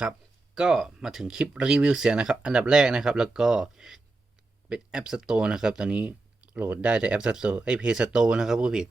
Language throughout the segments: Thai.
ครับ ก็มาถึงคลิปรีวิวเสียงนะครับ อันดับแรกนะครับ แล้วก็เป็นแอป Store นะครับ ตอนนี้โหลดได้แต่แอป Store ไอ้ Play Store นะครับผู้ผิด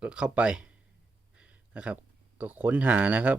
ก็เข้าไปนะครับ ก็ค้นหานะครับ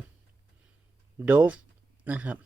Dove นะครับ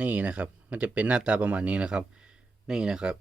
นี่นะครับ มันจะเป็นหน้าตาประมาณนี้นะครับ นี่นะครับ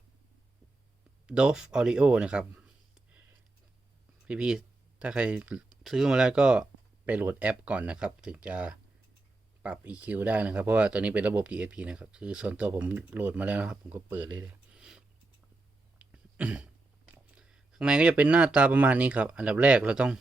Dove Audio นะครับ พี่ๆถ้าใครซื้อมาแล้วก็ ไปโหลดแอปก่อนนะครับ ถึงจะปรับ EQ ได้นะครับ เพราะว่าตัวนี้เป็นระบบ DSP นะครับ คือส่วนตัวผมโหลดมาแล้วนะครับ ผมก็เปิดเลยเลยข้างในก็จะเป็นหน้าตาประมาณนี้ครับ อันดับแรกเราต้อง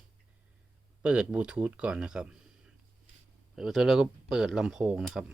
เปิดบลูทูธก่อนนะครับเปิดบลูทูธแล้วก็เปิดลำโพงนะครับ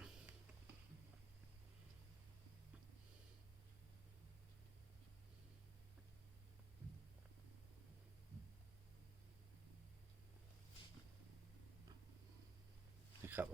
นะครับ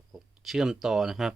เชื่อมต่อนะครับ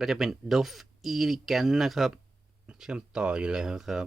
ก็จะเป็น Dove Elegant นะครับ เชื่อมต่ออยู่แล้วครับ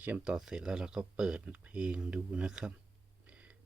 เชื่อมต่อเสร็จแล้วเราก็เปิดเพลงดูนะครับ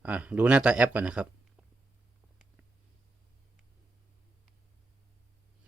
อะดูหน้าตาแอปก่อนนะครับ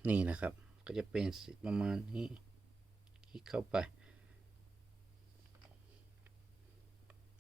นี่นะครับ ก็จะเป็นประมาณนี้คลิกเข้าไป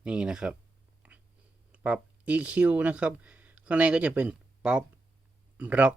นี่นะครับ ปรับ EQ นะครับ ข้างในก็จะเป็น Pop Rock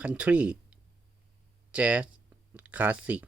Country Jazz Classic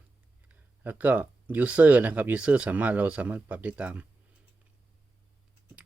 แล้วก็ User นะครับ User สามารถเราสามารถปรับได้ตาม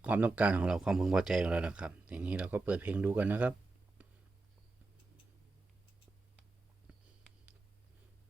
ความต้องการของเราความพึงพอใจของเรานะครับอย่างนี้เราก็เปิดเพลงดูกันนะครับ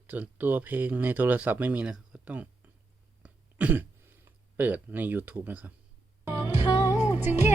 ส่วนตัวเพลงในโทรศัพท์ไม่มีนะครับ ก็ต้อง เปิดใน YouTube นะครับ จึงแย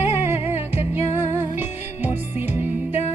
กกันยากหมดสิทธิ์ได้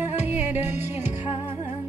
เดินเคียงข้าง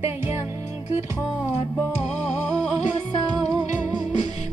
แต่ยังคือทอดบ่เศร้า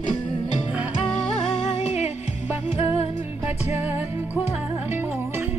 เพื่ออายบังเอิญเผชิญความมน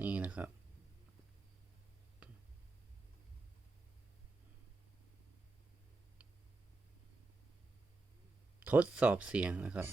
นี่นะครับทดสอบเสียงนะครับ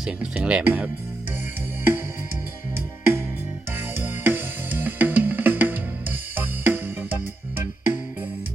เสียงเสียงแหลมนะครับ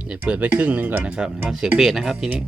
เดี๋ยวเปิดไปครึ่งหนึ่งก่อนนะครับเสียงเบสนะครับทีนี้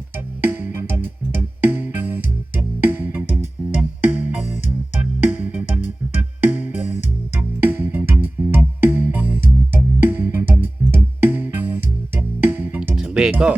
เสียงเบสก็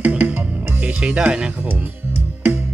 โอเคใช้ได้นะครับผม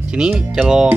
ทีนี้จะลอง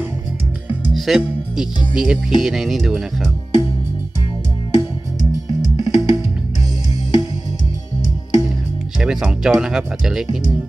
เซฟอีก DSP ในนี้ดูนะครับนี่นะครับ ใช้เป็น 2 จอนะครับ อาจจะเล็กนิดนึง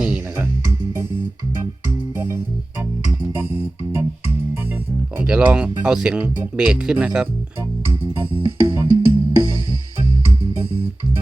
นี่นะครับ ผมจะลองเอาเสียงเบสขึ้นนะครับ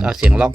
เอาเสียงล็อก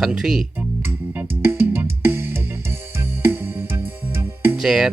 country jazz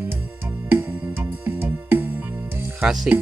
classic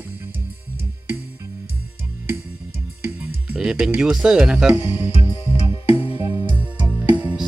หรือจะเป็น user นะครับ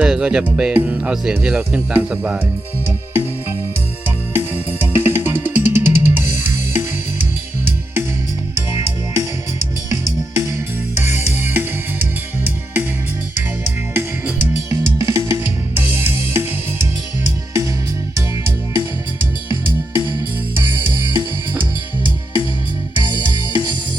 user ก็จะเป็นเอาเสียงที่เราขึ้นตามสบาย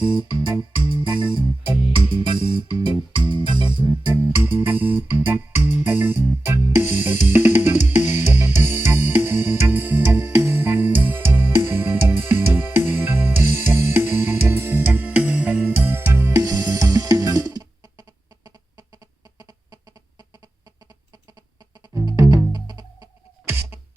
เ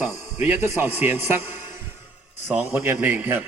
สอบหรือจะทดสอบเสียงสักสองผลงานเพลงครับ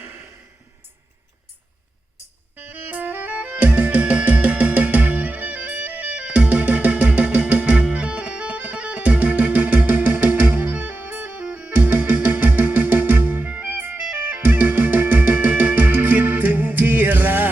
คิดถึงที่รา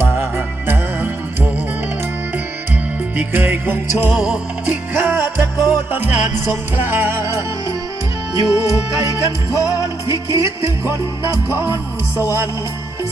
บากน้ำโพที่เคยคงโชว์ ที่ข้าตะโกตอนงานสงกราน อยู่ไกลกันโพ้นพี่คิดถึงคนนครสวรรค์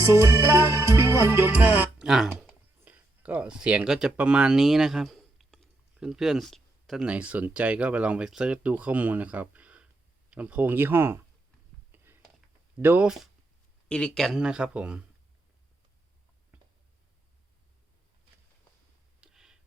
ศูนย์กลางพิวันยมนาอ้าวก็เสียงก็จะประมาณนี้นะครับ เพื่อนๆท่านไหนสนใจก็ไปลองไปเซิร์ชดูข้อมูลนะครับลำโพงยี่ห้อ Dove Elegant นะครับผม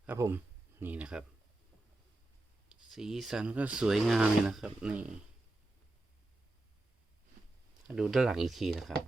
ครับผมนี่นะครับ สีสันก็สวยงามเลยนะครับ นี่ ดูด้านหลังอีกทีนะครับ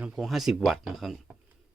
ลำโพง50วัตต์นะครับ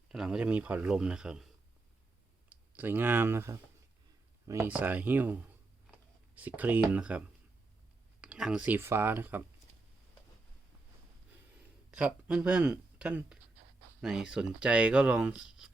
ด้านหลังก็จะมีพอร์ตลมนะครับ สวยงามนะครับ มีสายหิ้วสีครีมนะครับหนังสีฟ้านะครับ ครับเพื่อนๆ ท่านไหนสนใจก็ลอง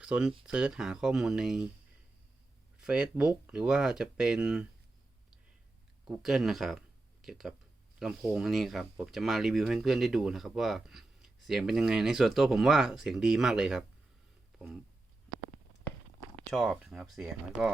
สนเซิร์ชหาข้อมูลใน Facebook หรือว่าจะเป็น Google นะครับ เกี่ยวกับ ลำโพงอันนี้ครับ ผมจะมารีวิวให้เพื่อนๆได้ดูนะครับ ว่าเสียงเป็นยังไงในส่วนตัวผมว่าเสียงดีมากเลยครับ ผมชอบนะครับ เสียงแล้วก็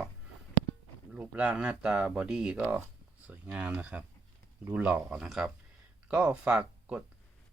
รูปร่างหน้าตาบอดี้ก็สวยงามนะครับ ดูหล่อนะครับ ก็ฝากกด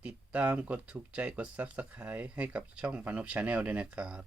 ติดตามกดถูกใจกด Subscribe ให้กับช่องฟันอ f ชาแนลด้วยนะครับ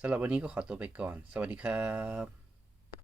สำหรับวันนี้ก็ขอตัวไปก่อน สวัสดีครับ